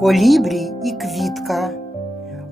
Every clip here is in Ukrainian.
колібрій і квітка.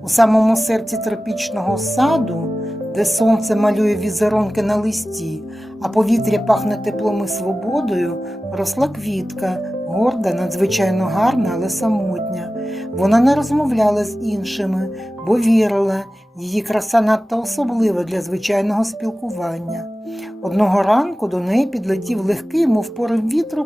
У самому серці тропічного саду, де сонце малює візерунки на листі, а повітря пахне теплом і свободою, росла квітка, горда, надзвичайно гарна, але самотня. Вона не розмовляла з іншими, бо вірила, її краса надто особлива для звичайного спілкування. Одного ранку до неї підлетів легкий, мов порив вітру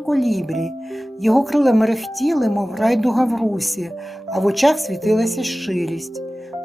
колібрі. Його крила мерехтіли, мов райдуга в русі, а в очах світилася щирість.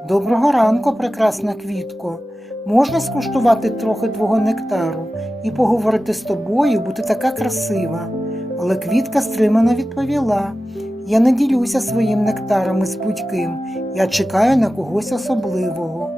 Доброго ранку, прекрасна квітко. Можна скуштувати трохи твого нектару і поговорити з тобою, бо ти така красива. Але квітка стримано відповіла: Я не ділюся своїм нектаром із будь-ким, я чекаю на когось особливого.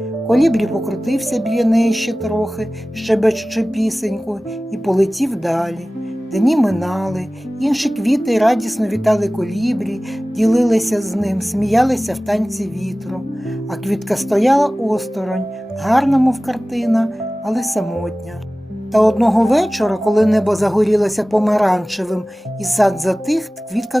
Колібрі покрутився біля неї ще трохи, щебечучи пісеньку, і полетів далі. Дні минали, інші квіти радісно вітали колібрі, ділилися з ним, сміялися в танці вітру. А квітка стояла осторонь, гарна, мов картина, але самотня. Та одного вечора, коли небо загорілося помаранчевим і сад затих, квітка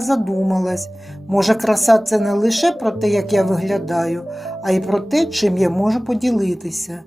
задумалась. Може, краса це не лише про те, як я виглядаю, а й про те, чим я можу поділитися.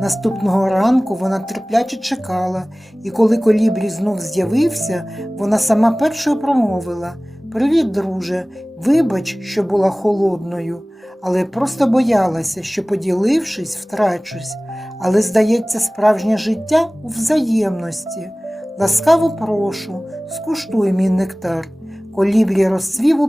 Наступного ранку вона терпляче чекала, і коли колібрі знов з'явився, вона сама першою промовила Привіт, друже, вибач, що була холодною, але просто боялася, що, поділившись, втрачусь. Але, здається, справжнє життя у взаємності. Ласкаво прошу, скуштуй мій нектар. Колібрі розцвів у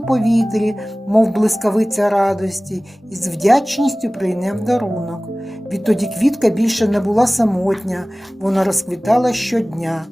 повітрі, мов блискавиця радості, і з вдячністю прийняв дарунок. Відтоді квітка більше не була самотня, вона розквітала щодня.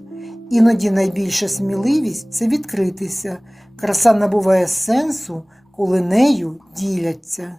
Іноді найбільша сміливість це відкритися. Краса набуває сенсу, коли нею діляться.